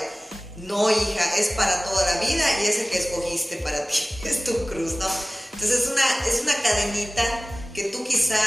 No, hija, es para toda la vida y es el que escogiste para ti. Es tu cruz, ¿no? Entonces es una, es una cadenita que tú quizá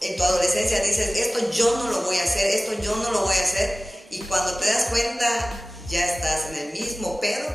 en tu adolescencia dices, esto yo no lo voy a hacer, esto yo no lo voy a hacer. Y cuando te das cuenta, ya estás en el mismo pedo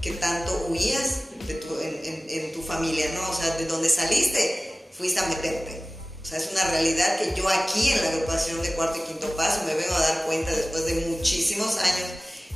que tanto huías de tu, en, en- en tu familia, ¿no? O sea, de donde saliste, fuiste a meterte. O sea, es una realidad que yo aquí en la agrupación de cuarto y quinto paso me vengo a dar cuenta después de muchísimos años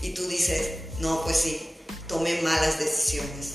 y tú dices, no, pues sí, tomé malas decisiones.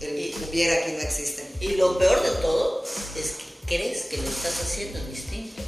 El Y- hubiera aquí no existe. Y lo peor de todo es que crees que lo estás haciendo distinto.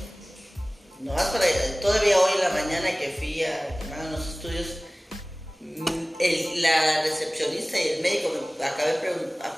No vas para Todavía hoy en la mañana que fui a los estudios, el- la recepcionista y el médico me acabé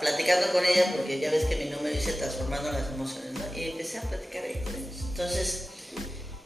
platicando con ella porque ya ves que mi número dice transformando las emociones, ¿no? Y empecé a platicar ahí con ellos. Entonces,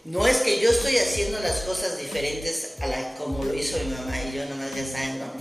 no es que yo estoy haciendo las cosas diferentes a la como lo hizo mi mamá y yo nomás ya saben, ¿no?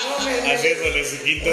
No, me- Haciéndole su quinto.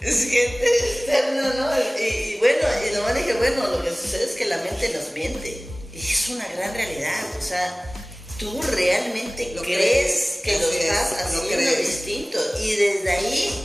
es gente externa, ¿no? Y, y bueno, y nomás dije, bueno, lo que sucede es que la mente nos miente. Y es una gran realidad. O sea, tú realmente Lo crees crees, que lo es, estás lo haciendo distinto. Y desde ahí,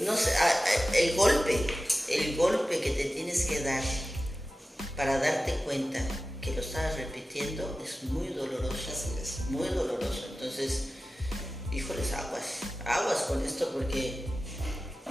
no sé, a- a- el golpe, el golpe que te tienes que dar para darte cuenta que lo estabas repitiendo es muy doloroso. Así es. Muy doloroso. Entonces, híjoles, aguas. Aguas con esto porque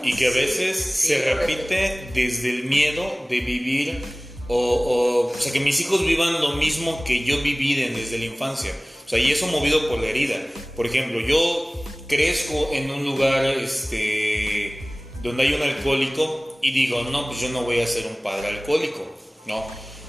Y que a veces Sí, se repite desde el miedo de vivir o, o, o sea, que mis hijos vivan lo mismo que yo viví de- desde la infancia. O sea, y eso movido por la herida. Por ejemplo, yo crezco en un lugar este, donde hay un alcohólico y digo, no, pues yo no voy a ser un padre alcohólico, ¿no?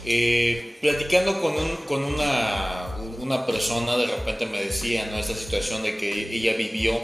Eh, platicando con, un- con una, una persona, de repente me decía, ¿no? Esta situación de que ella vivió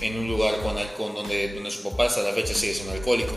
en un lugar con, alcohol donde, donde su papá hasta la fecha sigue siendo alcohólico.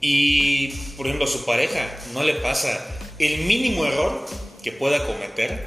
Y, por ejemplo, a su pareja no le pasa el mínimo error que pueda cometer,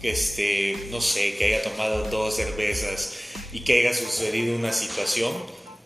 que este, no sé, que haya tomado dos cervezas y que haya sucedido una situación,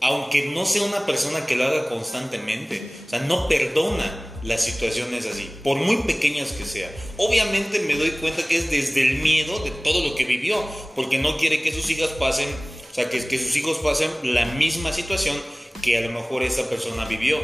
aunque no sea una persona que lo haga constantemente, o sea, no perdona las situaciones así, por muy pequeñas que sean. Obviamente me doy cuenta que es desde el miedo de todo lo que vivió, porque no quiere que sus hijas pasen, o sea, que, que sus hijos pasen la misma situación que a lo mejor esa persona vivió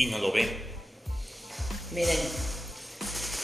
y no lo ve. Miren,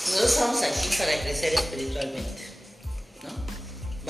nosotros estamos aquí para crecer espiritualmente, ¿no?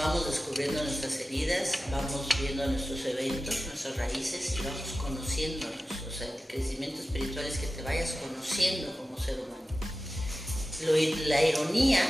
vamos descubriendo nuestras heridas, vamos viendo nuestros eventos, nuestras raíces y vamos conociéndonos. O sea, el crecimiento espiritual es que te vayas conociendo como ser humano. Lo- la ironía,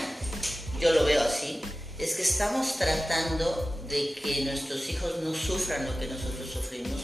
yo lo veo así, es que estamos tratando de que nuestros hijos no sufran lo que nosotros sufrimos,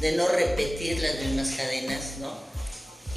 de no repetir las mismas cadenas, ¿no?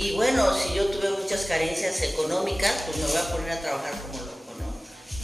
Y bueno, si yo tuve muchas carencias económicas, pues me voy a poner a trabajar como loco, ¿no?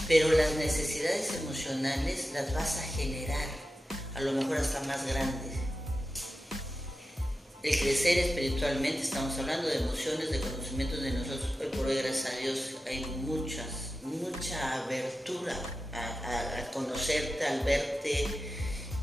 Pero las necesidades emocionales las vas a generar, a lo mejor hasta más grandes. El crecer espiritualmente, estamos hablando de emociones, de conocimientos de nosotros. Hoy por hoy, gracias a Dios, hay muchas, mucha abertura a, a- conocerte, al verte.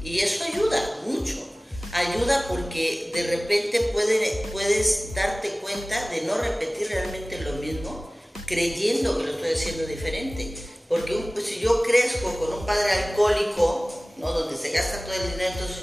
Y eso ayuda mucho. Ayuda porque de repente puede- puedes darte cuenta de no repetir realmente lo mismo, creyendo que lo estoy haciendo diferente. Porque un- pues, si yo crezco con un padre alcohólico, ¿no? donde se gasta todo el dinero, entonces,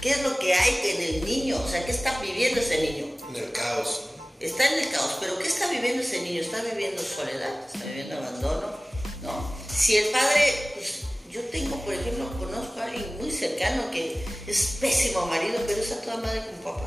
¿qué es lo que hay en el niño? O sea, ¿qué está viviendo ese niño? En el caos. Está en el caos, pero ¿qué está viviendo ese niño? ¿Está viviendo soledad? ¿Está viviendo abandono? ¿No? Si el padre, pues, yo tengo, por ejemplo, conozco a alguien muy cercano que es pésimo marido, pero es a toda madre con papá.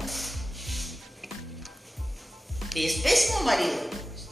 Y es pésimo marido,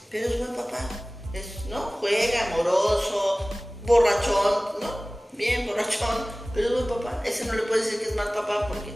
pero es buen papá. Es, ¿no? Juega, amoroso, borrachón, ¿no? Bien borrachón, pero es buen papá. Ese no le puede decir que es mal papá porque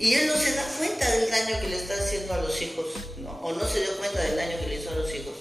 y él no se da cuenta del daño que le está haciendo a los hijos, ¿no? O no se dio cuenta del daño que le hizo a los hijos,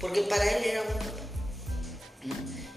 porque para él era buen papá.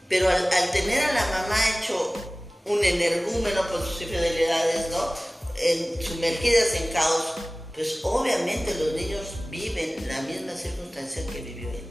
Pero al, tener a la mamá hecho un energúmeno por sus infidelidades, ¿no? Sumergidas en caos, pues obviamente los niños viven la misma circunstancia que vivió él,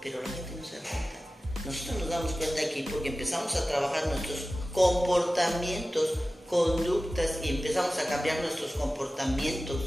pero la gente no se da cuenta. Nosotros nos damos cuenta aquí porque empezamos a trabajar nuestros comportamientos, conductas y empezamos a cambiar nuestros comportamientos.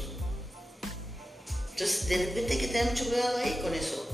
Entonces, de repente hay que tener mucho cuidado ahí con eso.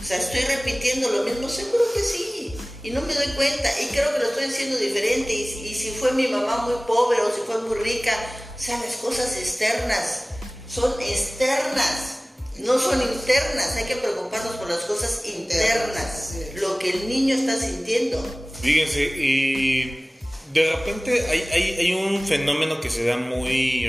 O sea, estoy repitiendo lo mismo, seguro que sí. Y no me doy cuenta. Y creo que lo estoy haciendo diferente. Y, si- y si fue mi mamá muy pobre o si fue muy rica. O sea, las cosas externas son externas. No son internas. Hay que preocuparnos por las cosas internas. Lo que el niño está sintiendo. Fíjense, y de repente hay, hay, hay un fenómeno que se da muy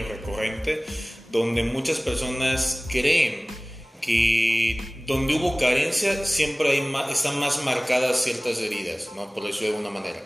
recurrente, donde muchas personas creen que donde hubo carencia siempre hay están más marcadas ciertas heridas, ¿no? Por eso de alguna manera.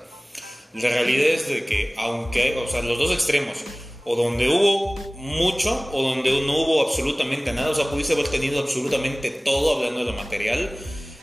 La realidad es de que aunque, o sea, los dos extremos, o donde hubo mucho o donde no hubo absolutamente nada, o sea, pudiste haber tenido absolutamente todo hablando de lo material,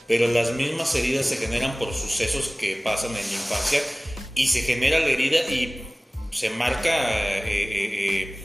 pero las mismas heridas se generan por sucesos que pasan en la infancia y se genera la herida y se marca eh, eh, eh,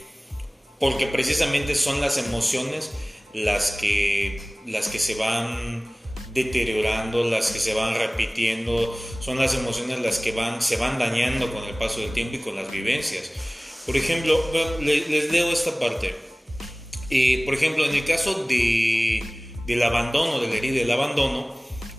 porque precisamente son las emociones las que, las que se van deteriorando, las que se van repitiendo, son las emociones las que van, se van dañando con el paso del tiempo y con las vivencias. Por ejemplo, bueno, le- les leo esta parte. Eh, por ejemplo, en el caso de, del abandono, de la herida del abandono,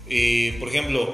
eh, por ejemplo,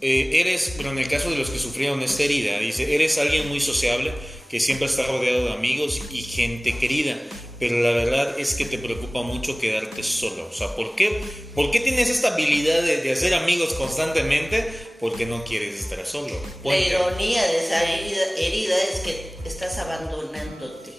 eh, eres, pero en el caso de los que sufrieron esta herida, dice, eres alguien muy sociable, que siempre está rodeado de amigos y gente querida, pero la verdad es que te preocupa mucho quedarte solo. O sea, ¿por qué, ¿por qué tienes esta habilidad de, de hacer amigos constantemente? Porque no quieres estar solo. La ironía de esa herida, herida es que estás abandonándote.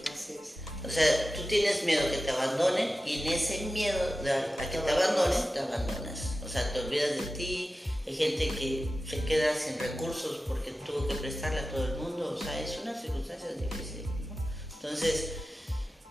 O sea, tú tienes miedo que te abandonen y en ese miedo de- a que te abandonen, te abandonas. O sea, te olvidas de ti. Hay gente que se queda sin recursos porque tuvo que prestarle a todo el mundo. O sea, es una circunstancia difícil. ¿no? Entonces,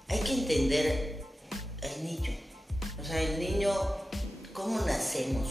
hay que entender al niño. O sea, el niño, ¿cómo nacemos?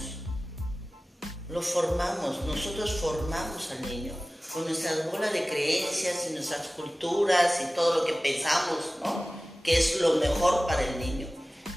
Lo formamos, nosotros formamos al niño con nuestras bolas de creencias y nuestras culturas y todo lo que pensamos, ¿no? Que es lo mejor para el niño.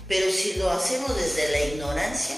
Pero si lo hacemos desde la ignorancia,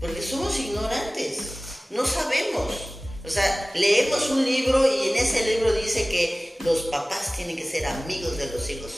porque somos ignorantes, no sabemos. O sea, leemos un libro y en ese libro dice que los papás tienen que ser amigos de los hijos.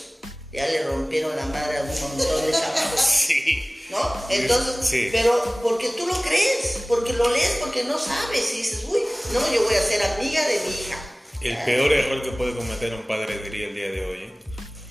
Ya le rompieron la madre a un montón de chamacos. Sí. ¿No? Entonces, Sí. pero porque tú lo crees, porque lo lees, porque no sabes y dices, uy, no, yo voy a ser amiga de mi hija. El peor error que puede cometer un padre diría el día de hoy. ¿eh?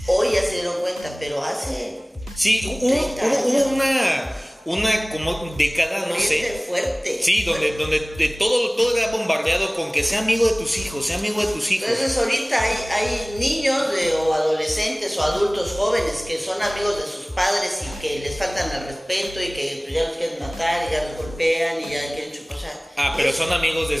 Hoy ya se dieron cuenta, pero hace Sí, hubo, 30 hubo- hubo años. una, una como década, no sé. fuerte. Sí, donde, donde de todo, todo era bombardeado con que sea amigo de tus hijos, sea amigo de tus hijos. Entonces ahorita hay, hay niños de, o adolescentes o adultos jóvenes que son amigos de sus padres y que les faltan al respeto y que pues, ya los quieren matar y ya los golpean y ya quieren chupar. ah, pero son amigos de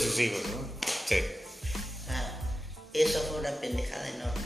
sus hijos, ¿no? Sí. Ah, eso fue una pendejada enorme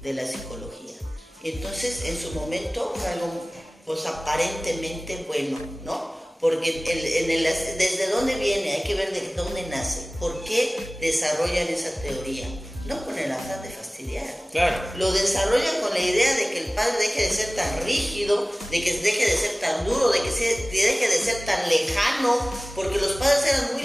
de la psicología. Entonces, en su momento fue algo pues aparentemente bueno, ¿no? Porque en el, desde dónde viene, hay que ver de dónde nace, por qué desarrollan esa teoría, no con el afán de fastidiar. Claro. Lo desarrollan con la idea de que el padre deje de ser tan rígido, de que deje de ser tan duro, de que deje de ser tan lejano, porque los padres eran muy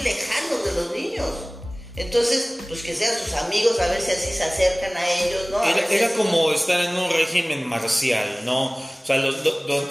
lejanos de los niños. Entonces, pues que sean sus amigos, a ver si así se acercan a ellos, ¿no? era, como estar en un régimen marcial, ¿no? O sea, los,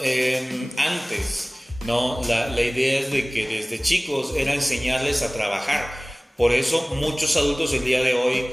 em, antes, ¿no? La, la idea es de que desde chicos era enseñarles a trabajar. Por eso muchos adultos el día de hoy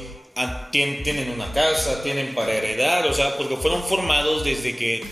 tienen una casa, tienen para heredar, o sea, porque fueron formados desde que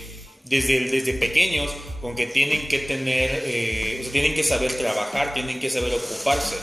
desde, desde pequeños con que tienen que tener, eh, tienen que saber trabajar, tienen que saber ocuparse.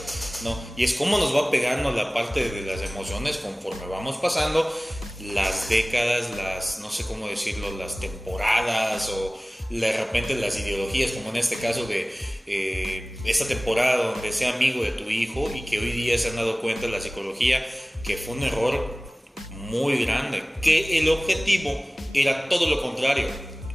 ¿No? Y es como nos va pegando la parte de las emociones conforme vamos pasando las décadas, las, no sé cómo decirlo, las temporadas o de repente las ideologías, como en este caso de eh, esta temporada donde sea amigo de tu hijo y que hoy día se han dado cuenta la psicología que fue un error muy grande, que el objetivo era todo lo contrario,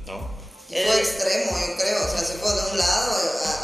¿no? Fue extremo, yo creo, o sea, se fue de un lado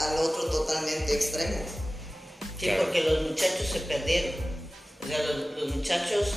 al otro totalmente extremo. Sí, porque los muchachos se perdieron. O sea, los, muchachos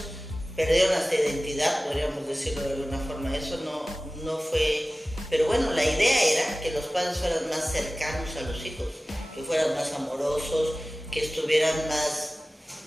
perdieron hasta identidad, podríamos decirlo de alguna forma. Eso no, no fue... Pero bueno, la idea era que los padres fueran más cercanos a los hijos, que fueran más amorosos, que estuvieran más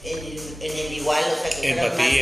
en, el igual, o sea, que fueran más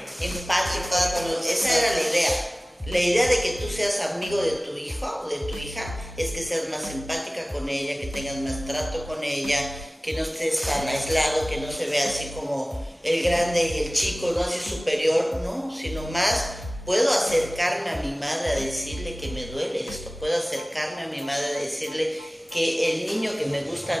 empáticos. Esa era la idea. La idea de que tú seas amigo de tu hijo o de tu hija es que seas más empática con ella, que tengas más trato con ella, que no estés tan aislado, que no se vea así como el grande y el chico, no así superior, no, sino más puedo acercarme a mi madre a decirle que me duele esto, puedo acercarme a mi madre a decirle que el niño que me gusta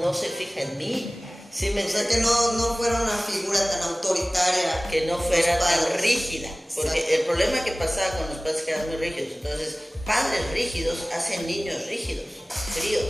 no se fija en mí. Sí, me o sea, que no, no fuera una figura tan autoritaria. Que no fuera tan rígida. Porque el problema que pasaba con los padres que eran muy rígidos. Entonces, padres rígidos hacen niños rígidos, fríos,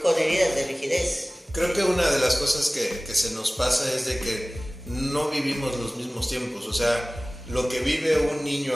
con heridas de rigidez. Creo que una de las cosas que, que, se nos pasa es de que no vivimos los mismos tiempos, o sea, lo que vive un niño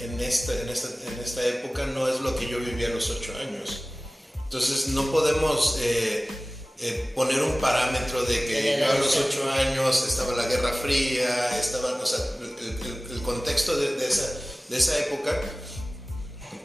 en, esta, en, esta, en, esta, época no es lo que yo viví a los ocho años. Entonces no podemos eh, eh, poner un parámetro de que yo a los ocho años estaba la Guerra Fría, estaba, o sea, el, el, contexto de, de, esa, de esa época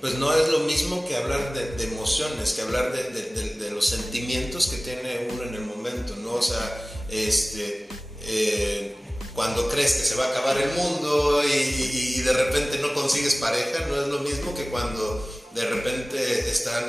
pues no es lo mismo que hablar de, emociones, que hablar de, los sentimientos que tiene uno en el momento, ¿no? O sea, este, eh, cuando crees que se va a acabar el mundo y, de repente no consigues pareja, no es lo mismo que cuando de repente están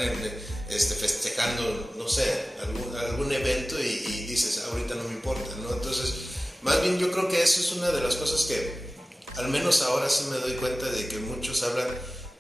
este, festejando, no sé, algún, algún evento y, y, dices, ahorita no me importa, ¿no? Entonces, más bien yo creo que eso es una de las cosas que, al menos ahora sí me doy cuenta de que muchos hablan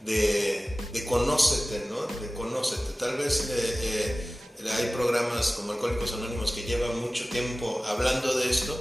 de, de conócete, ¿no? De conócete. Tal vez eh, eh, hay programas como Alcohólicos Anónimos que llevan mucho tiempo hablando de esto,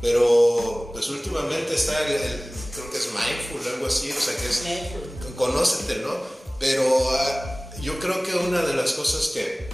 pero pues últimamente está el, creo que es mindful, algo así, o sea que es conócete, ¿no? Pero ah, yo creo que una de las cosas que,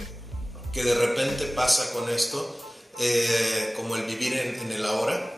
que de repente pasa con esto, eh, como el vivir en, en el ahora,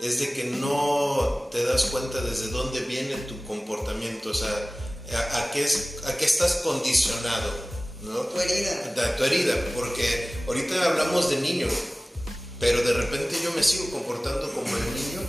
es de que no te das cuenta desde dónde viene tu comportamiento, o sea, a, qué, a qué estás condicionado, ¿no? Tu herida. tu herida, porque ahorita hablamos de niño, pero de repente yo me sigo comportando como el niño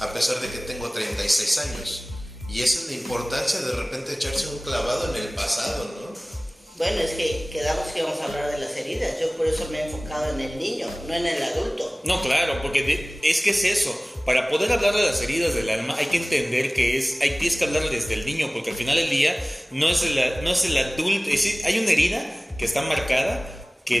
a pesar de que tengo 36 años. Y esa es la importancia de repente echarse un clavado en el pasado, ¿no? Bueno, es que quedamos que íbamos a hablar de las heridas. Yo por eso me he enfocado en el niño, no en el adulto. No, claro, porque es que es eso. Para poder hablar de las heridas del alma hay que entender que es, hay que hablar desde el niño, porque al final del día no es el, no es el adulto, es hay una herida que está marcada que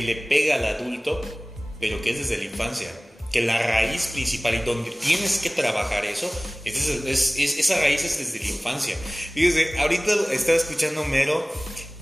le pega al adulto, pero que es desde la infancia. Que la raíz principal y donde tienes que trabajar eso, es, esa raíz es desde la infancia. Fíjese, ahorita estaba escuchando Mero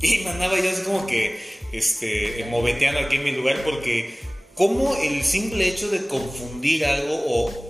Y me andaba yo así como que, este, moveteando aquí en mi lugar porque cómo el simple hecho de confundir algo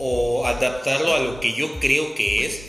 o, adaptarlo a lo que yo creo que es,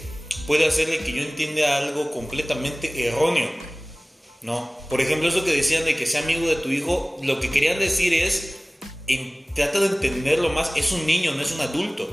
puede hacerle que yo entienda algo completamente erróneo. ¿no? Por ejemplo, eso que decían de que sea amigo de tu hijo, lo que querían decir es, trata de entenderlo más, es un niño, no es un adulto.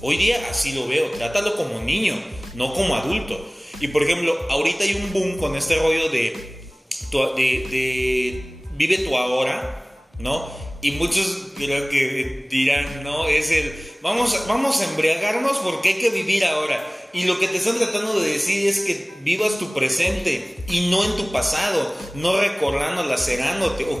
Hoy día así lo veo, trátalo como niño, no como adulto. Y por ejemplo, ahorita hay un boom con este rollo de, de, vive tu ahora, ¿no? Y muchos creo que dirán, ¿no? Es el, vamos, vamos a embriagarnos porque hay que vivir ahora. Y lo que te están tratando de decir es que vivas tu presente y no en tu pasado, no recordando, lacerándote o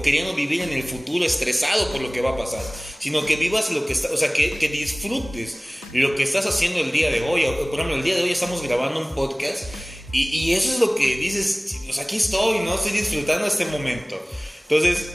queriendo vivir en el futuro estresado por lo que va a pasar, sino que vivas lo que está, o sea, que, que disfrutes lo que estás haciendo el día de hoy. Por ejemplo, el día de hoy estamos grabando un podcast y, y eso es lo que dices, pues aquí estoy, ¿no? Estoy disfrutando este momento. Entonces,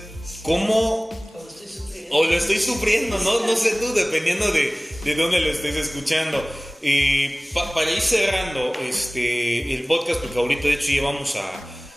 ¿cómo Como estoy o lo estoy sufriendo, ¿no? No sé tú, dependiendo de, de dónde lo estés escuchando. Y pa- para ir cerrando este, el podcast, porque ahorita de hecho llevamos a,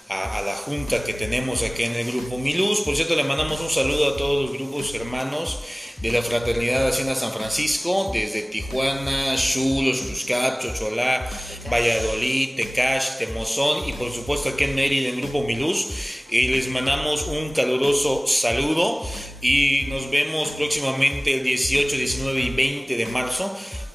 a, a la junta que tenemos aquí en el grupo Miluz. Por cierto, le mandamos un saludo a todos los grupos hermanos de la Fraternidad Hacienda San Francisco, desde Tijuana, Chulos, Xuscap, Chocholá, Valladolid, Tecash, Temozón y por supuesto aquí en Mérida, el grupo Miluz. Y les mandamos un caluroso saludo y nos vemos próximamente el 18, 19 y 20 de marzo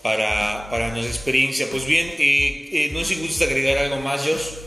para, para nuestra experiencia. Pues bien, eh, eh, no sé si gustas agregar algo más, Josh.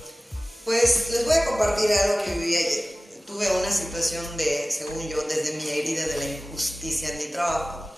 Pues les voy a compartir algo que viví ayer. Tuve una situación de, según yo, desde mi herida de la injusticia en mi trabajo.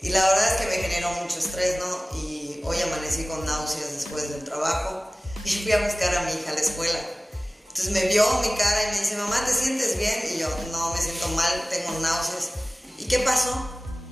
Y la verdad es que me generó mucho estrés, ¿no? Y hoy amanecí con náuseas después del trabajo y fui a buscar a mi hija a la escuela. Entonces me vio mi cara y me dice, mamá, ¿te sientes bien? Y yo, no, me siento mal, tengo náuseas. ¿Y qué pasó?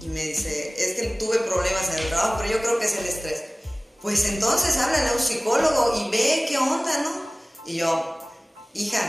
Y me dice, es que tuve problemas en el trabajo, pero yo creo que es el estrés. Pues entonces háblale a un psicólogo y ve qué onda, ¿no? Y yo, hija,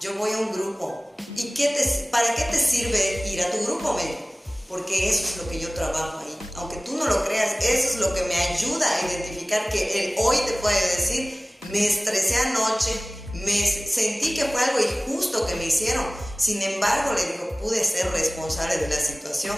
yo voy a un grupo. ¿Y qué te, para qué te sirve ir a tu grupo, me dijo? Porque eso es lo que yo trabajo ahí. Aunque tú no lo creas, eso es lo que me ayuda a identificar que él hoy te puede decir, me estresé anoche, me sentí que fue algo injusto que me hicieron. Sin embargo, le digo, pude ser responsable de la situación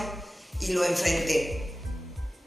y lo enfrenté.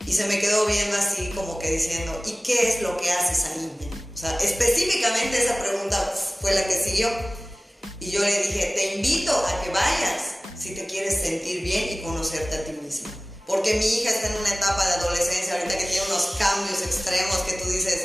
Y se me quedó viendo así como que diciendo, ¿y qué es lo que haces ahí? men??" O sea, específicamente esa pregunta fue la que siguió. Y yo le dije, te invito a que vayas si te quieres sentir bien y conocerte a ti misma. Porque mi hija está en una etapa de adolescencia ahorita que tiene unos cambios extremos que tú dices,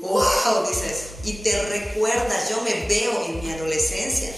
wow, dices, y te recuerdas, yo me veo en mi adolescencia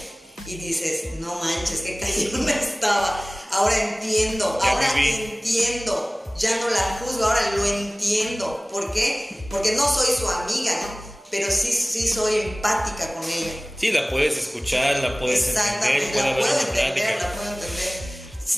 y dices, no manches, qué cayona estaba. Ahora entiendo, Ya ahora entiendo, ya no la juzgo, ahora lo entiendo. ¿Por qué? Porque no soy su amiga, ¿no? Pero sí, sí soy empática con ella. Sí, la puedes escuchar, la puedes entender, puede la puedo entender, la puedo entender.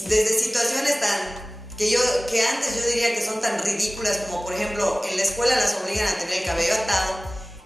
Desde situaciones tan que yo que antes yo diría que son tan ridículas como por ejemplo en la escuela las obligan a tener el cabello atado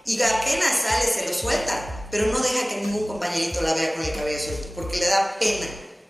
y apenas sale se lo suelta, pero no deja que ningún compañerito la vea con el cabello suelto porque le da pena.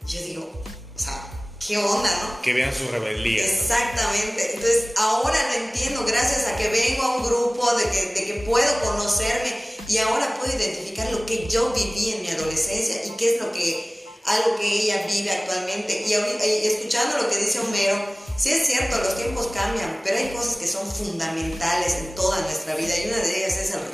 Yo digo, o sea, ¿qué onda, no? Que vean su rebeldía. Exactamente. Entonces, ahora lo entiendo gracias a que vengo a un grupo, de que, de que puedo conocerme y ahora puedo identificar lo que yo viví en mi adolescencia y qué es lo que, algo que ella vive actualmente. Y, ahorita- y escuchando lo que dice Homero, sí es cierto, los tiempos cambian, pero hay cosas que son fundamentales en toda nuestra vida y una de ellas es el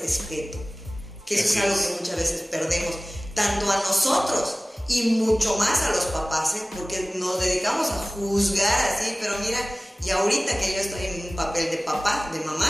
respeto, que eso Así es algo es. que muchas veces perdemos, tanto a nosotros y mucho más a los papás, ¿eh? porque nos dedicamos a juzgar así, pero mira, y ahorita que yo estoy en un papel de papá, de mamá,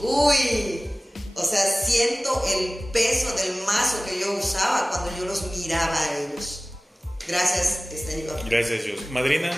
uy, o sea, siento el peso del mazo que yo usaba cuando yo los miraba a ellos. Gracias, Iván. Gracias, Josh. Madrina,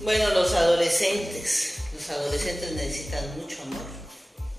Bueno, los adolescentes. Los adolescentes necesitan mucho amor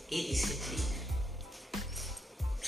y disciplina.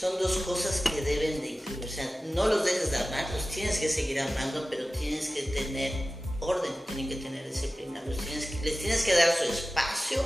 Son dos cosas que deben de incluir. O sea, no los dejes de amar, los tienes que seguir amando, pero tienes que tener orden, tienen que tener disciplina. Los tienes que- les tienes que dar su espacio,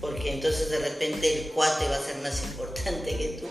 porque entonces de repente el cuate va a ser más importante que tú.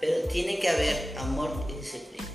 Pero tiene que haber amor y disciplina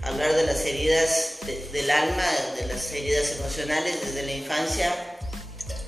hablar de las heridas de- del alma, de las heridas emocionales desde la infancia,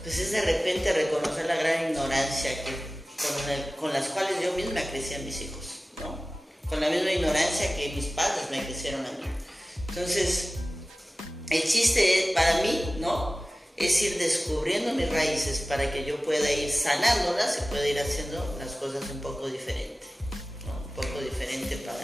pues es de repente reconocer la gran ignorancia que, con, el- con las cuales yo misma crecí a mis hijos, ¿no? con la misma ignorancia que mis padres me crecieron a mí. Entonces, el chiste para mí, ¿no? Es ir descubriendo mis raíces para que yo pueda ir sanándolas y pueda ir haciendo las cosas un poco diferente, ¿no? Un poco diferente para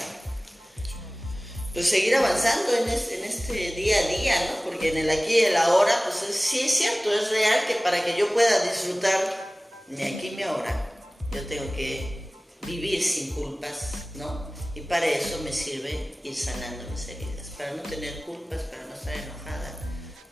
pues seguir avanzando en este, día a día, ¿no? Porque en el aquí y el ahora, pues sí es cierto, es real que para que yo pueda disfrutar mi aquí y mi ahora, yo tengo que vivir sin culpas, ¿no? Y para eso me sirve ir sanando mis heridas, para no tener culpas, para no estar enojada,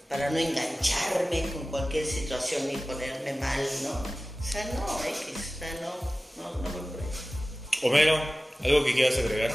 para no engancharme con cualquier situación y ponerme mal, ¿no? O sea, no, X, o sea, no, no, no voy por eso. Homero, ¿algo que quieras agregar?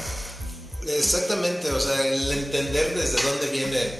Exactamente, o sea, el entender desde dónde vienen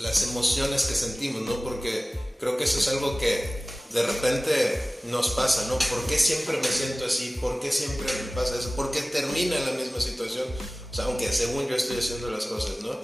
las emociones que sentimos, ¿no? Porque creo que eso es algo que de repente nos pasa, ¿no? ¿Por qué siempre me siento así? ¿Por qué siempre me pasa eso? ¿Por qué termina la misma situación? O sea, aunque según yo estoy haciendo las cosas, ¿no?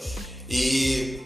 Y,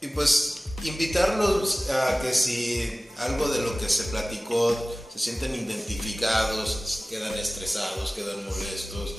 y pues invitarlos a que si algo de lo que se platicó se sienten identificados, quedan estresados, quedan molestos,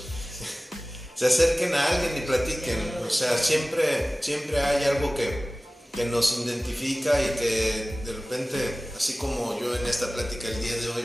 se acerquen a alguien y platiquen. O sea, siempre, siempre hay algo que, que nos identifica y que de repente, así como yo en esta plática el día de hoy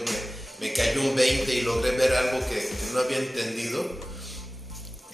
me, me cayó un 20 y logré ver algo que, que no había entendido,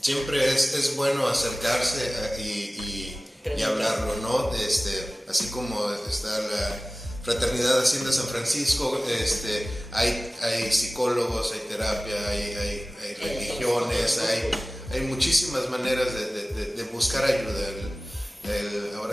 siempre es, es bueno acercarse a- y, y- y hablarlo, ¿no? Este, así como está la Fraternidad Hacienda San Francisco, este, hay, hay psicólogos, hay terapia, hay, hay, hay religiones, hay, hay muchísimas maneras de, de- de- de buscar ayuda.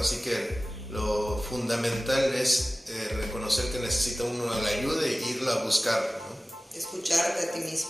El- el- ahora sí que lo fundamental es eh, reconocer que necesita uno la ayuda e irla a buscar, ¿no? Escucharte a ti mismo.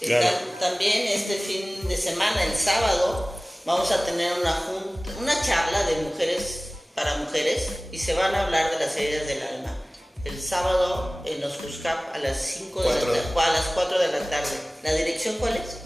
Claro. tam- también este fin de semana, el sábado, vamos a tener una, junta, una charla de mujeres para mujeres y se van a hablar de las heridas del alma. El sábado en los Cuscap a las 5 de la tarde, a las 4 de la tarde. ¿La dirección cuál es?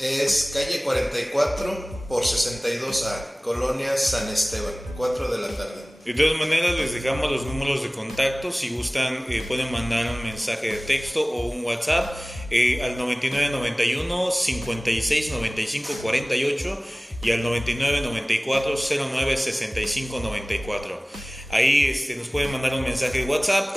Es calle 44 por 62A, Colonia San Esteban, 4 de la tarde. De todas maneras, les dejamos los números de contacto. Si gustan, eh, pueden mandar un mensaje de texto o un WhatsApp eh, al 9991 56 95 48 y al 9994 09 65 94. Ahí este, nos pueden mandar un mensaje de WhatsApp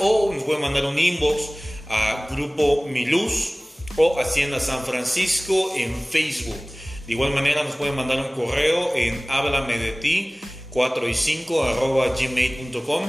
o nos pueden mandar un inbox a Grupo Miluz o Hacienda San Francisco en Facebook. De igual manera nos pueden mandar un correo en háblame de ti 4 y 5 arroba gmail.com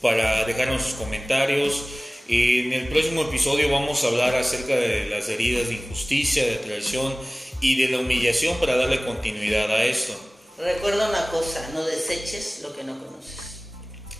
para dejarnos sus comentarios. En el próximo episodio vamos a hablar acerca de las heridas de injusticia, de traición y de la humillación para darle continuidad a esto. Recuerda una cosa, no deseches lo que no conoces.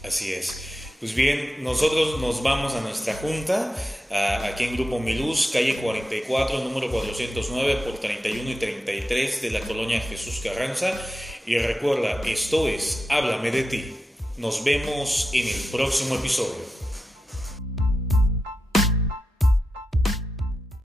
Así es. Pues bien, nosotros nos vamos a nuestra junta, aquí en Grupo Miluz, calle 44, número 409 por 31 y 33 de la colonia Jesús Carranza. Y recuerda, esto es Háblame de ti. Nos vemos en el próximo episodio.